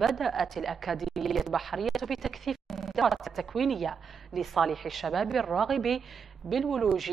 بدأت الأكاديمية البحرية بتكثيف الدراسة التكوينية لصالح الشباب الراغب بالولوج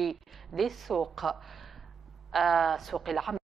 للسوق آه سوق العمل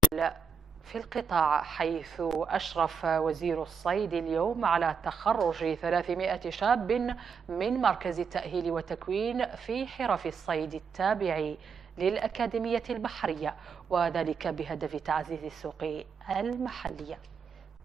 في القطاع حيث أشرف وزير الصيد اليوم على تخرج 300 شاب من مركز التأهيل والتكوين في حرف الصيد التابع للأكاديمية البحرية وذلك بهدف تعزيز السوق المحلية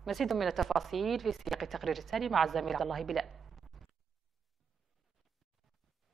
مزيد من التفاصيل في سياق التقرير التالي مع الزميل الله بلال.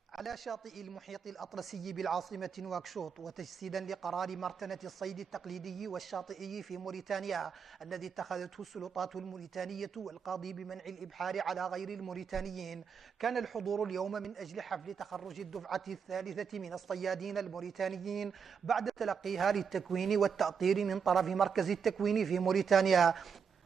على شاطئ المحيط الأطلسي بالعاصمة نواكشوط وتجسيدا لقرار مرتنة الصيد التقليدي والشاطئي في موريتانيا الذي اتخذته السلطات الموريتانية والقاضي بمنع الإبحار على غير الموريتانيين. كان الحضور اليوم من أجل حفل تخرج الدفعة الثالثة من الصيادين الموريتانيين بعد تلقيها للتكوين والتأطير من طرف مركز التكوين في موريتانيا.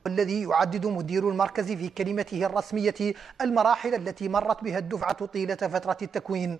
والذي يعدد مدير المركز في كلمته الرسمية المراحل التي مرت بها الدفعة طيلة فترة التكوين.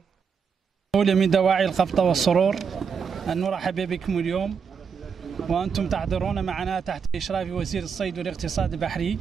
أولى من دواعي الخفض والسرور أن نرحب بكم اليوم وأنتم تحضرون معنا تحت إشراف وزير الصيد والاقتصاد البحري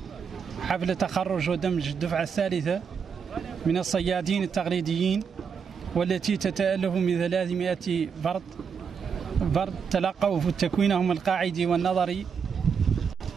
حفل تخرج ودمج الدفعة الثالثة من الصيادين التقليديين والتي تتألف من 300 فرد فرد تلقوا في تكوينهم القاعدي والنظري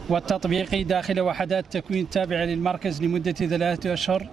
والتطبيقي داخل وحدات تكوين تابعة للمركز لمدة ثلاثة أشهر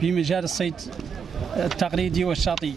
في مجال الصيد التقليدي والشاطئي.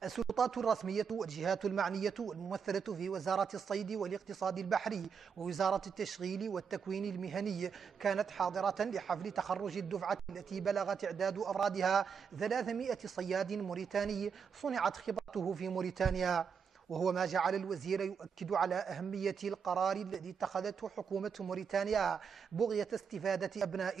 السلطات الرسمية والجهات المعنية الممثلة في وزارة الصيد والاقتصاد البحري ووزارة التشغيل والتكوين المهني كانت حاضرة لحفل تخرج الدفعة التي بلغ تعداد أفرادها 300 صياد موريتاني صنعت خبرته في موريتانيا. وهو ما جعل الوزير يؤكد على أهمية القرار الذي اتخذته حكومة موريتانيا بغية استفادة أبناء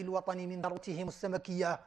الوطن من ثروتهم السمكية.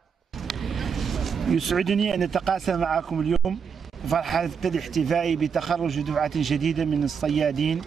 يسعدني أن أتقاسم معكم اليوم فرحة الاحتفاء بتخرج دفعة جديدة من الصيادين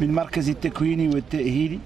من مركز التكوين والتأهيل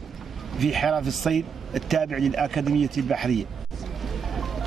في حرف الصيد التابع للأكاديمية البحرية.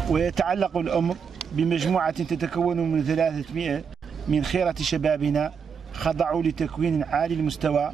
ويتعلق الأمر بمجموعة تتكون من 300 من خيرة شبابنا خضعوا لتكوين عالي المستوى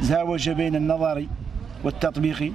زاوج بين النظري والتطبيقي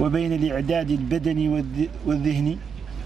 وبين الإعداد البدني والذهني.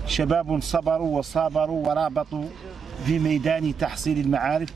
شباب صبروا وصابروا ورابطوا في ميدان تحصيل المعارف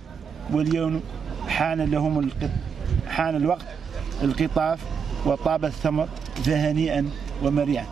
واليوم حان لهم حان الوقت القطاف وطاب الثمر فهنيئا ومريعا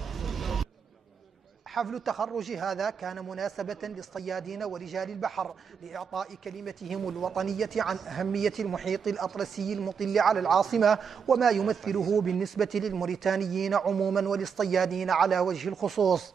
حفل التخرج هذا كان مناسبة للصيادين ورجال البحر لإعطاء كلمتهم الوطنية عن أهمية المحيط الأطلسي المطل على العاصمة وما يمثله بالنسبة للموريتانيين عموما وللصيادين على وجه الخصوص.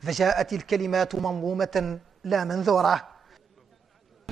فجاءت الكلمات منظومة لا منذورة.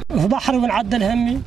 في بحر ونعدل همي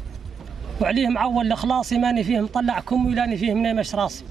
وعليه معول الإخلاصي ماني فيه مطلع كم ولاني فيه منيمش راسي.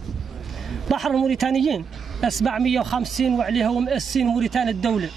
بحر الموريتانيين 750 وعليها ومؤسسين موريتان الدولة.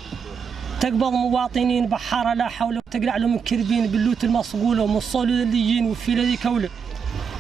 تقبض مواطنين بحارة لا حول وتقلع لهم كربين باللوت المصقولة ومن الصوليين وفي ذي كولة.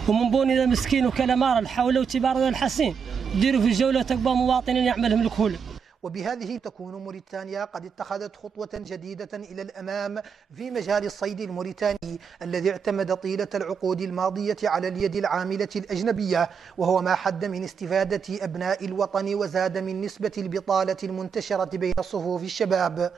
ومن بوني ذا مسكين وكلامار الحولة وتبار الحسين. ديروا في الجولة تقبض مواطنين يعملهم الكهولة وبهذه تكون موريتانيا قد اتخذت خطوة جديدة إلى الأمام في مجال الصيد الموريتاني الذي اعتمد طيلة العقود الماضية على اليد العاملة الأجنبية وهو ما حد من استفادة أبناء الوطن وزاد من نسبة البطالة المنتشرة بين صفوف الشباب.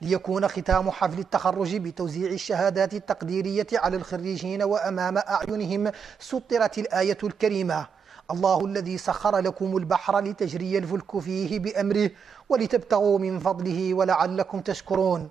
ليكون ختام حفل التخرج بتوزيع الشهادات التقديرية على الخريجين وأمام أعينهم سطرت الآية الكريمة. الله الذي سخر لكم البحر لتجري الفلك فيه بأمره ولتبتغوا من فضله ولعلكم تشكرون.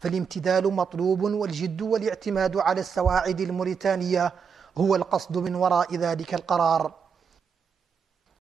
فالامتدال مطلوب والجد والاعتماد على السواعد الموريتانية هو القصد من وراء ذلك القرار.